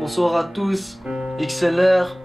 Bonsoir à tous. XLR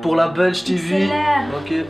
pour la Belge TV. XLR. Ok. Ouais.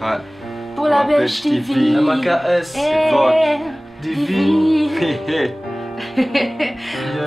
Pour la Belge TV. MAKS. Eh, Divi. Divi.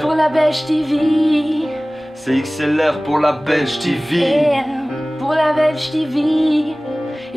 Pour la Belge TV. C'est XLR pour la Belge TV. Eh, Pour la Belge TV.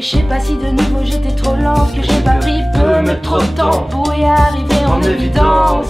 Et je sais pas si de nouveau j'étais trop lente, que j'ai pas pris peu, mais trop de temps pour y arriver en évidence.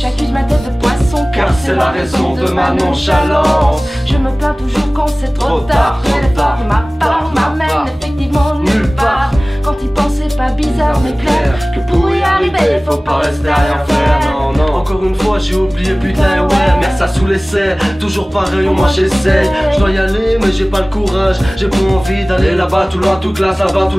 J'accuse ma tête de poisson car c'est la raison de ma nonchalance. Je me plains toujours quand c'est trop Trop tard. l'effort de ma part m'amène effectivement nulle part. Quand il pensait pas bizarre mais clair que pour y arriver faut pas rester à rien faire. Encore une fois, j'ai oublié, putain, ouais, mais ça sous l'essai. Toujours pareil, moi j'essaye. Je dois y aller, mais j'ai pas le courage. J'ai pas envie d'aller là-bas, tout loin, tout classe, là-bas, tout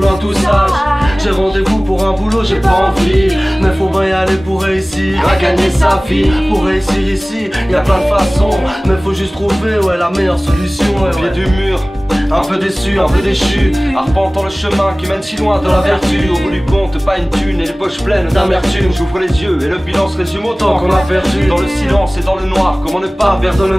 loin, tout sage. J'ai rendez-vous pour un boulot, j'ai pas envie. Mais faut bien y aller pour réussir à gagner sa vie. Pour réussir ici, y a plein de façons. Mais faut juste trouver, ouais, la meilleure solution. ouais, pied ouais. du mur, Un peu déçu, un peu déchu. arpentant le chemin qui mène si loin de la vertu. Au bout du compte, pas une thune et les poches pleines d'amertume. J'ouvre les yeux et le bilan se résume autant Tant qu'on a perdu. Dans le silence et dans le noir, comment ne pas perdre le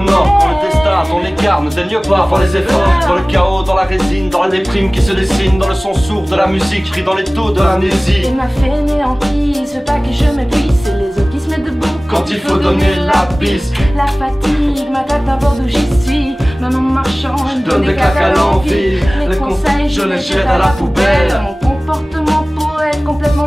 nord Quand le destin, ton écart ne daigne pas faire les efforts Dans le chaos, dans la résine, dans la déprime qui se dessine Dans le son sourd de la musique, crie dans les taux de l'amnésie Il m'a fait néantise, veux pas que je m'épuise, c'est les autres qui se mettent debout. Quand il faut donner la piste. La fatigue m'attaque d'abord d'où j'y suis. Je donne des claques à l'envie. Les conseils, je les jette à la poubelle. Mon comportement être complètement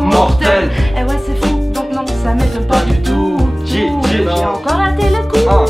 mortel. Et ouais, c'est fou, donc non, ça m'étonne pas du tout. J'ai encore raté le coup. Ah.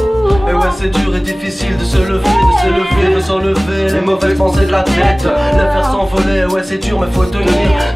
Et ouais c'est dur et difficile de se lever, de se lever, de s'enlever Les mauvaises pensées de la tête, les faire s'envoler Ouais c'est dur mais faut tenir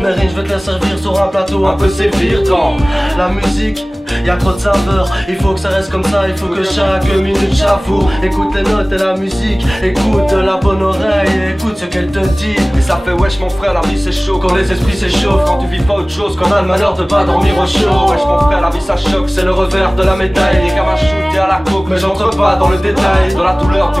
Mais rien je vais te la servir sur un plateau un peu sévir Dans la musique, y a trop de saveur Il faut que ça reste comme ça, il faut que chaque minute j'avoue. Écoute les notes et la musique, écoute la bonne oreille Écoute ce qu'elle te dit. Et ça fait wesh mon frère, la vie c'est chaud. Quand les esprits s'échauffent, Quand tu vis pas autre chose, quand on a le malheur de pas dormir au chaud. Wesh mon frère, la vie ça choque, C'est le revers de la Les médaille gamins shootés à la coke, Mais j'entre pas dans le détail. Dans la douleur du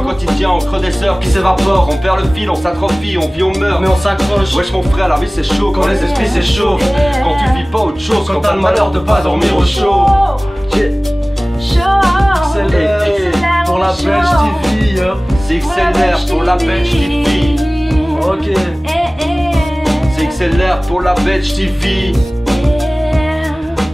quotidien, on creux des sœurs qui s'évapore On perd le fil, on s'atrophie, on vit, on meurt. Mais on s'accroche. Wesh mon frère, la vie c'est chaud. Quand les esprits s'échauffent Quand tu vis pas autre chose, Quand t'as le malheur de pas dormir au chaud C'est Eh, eh, pour la yeah. C'est XLR pour la Belge TV Ok. Eh, eh. C'est XLR pour la Belge TV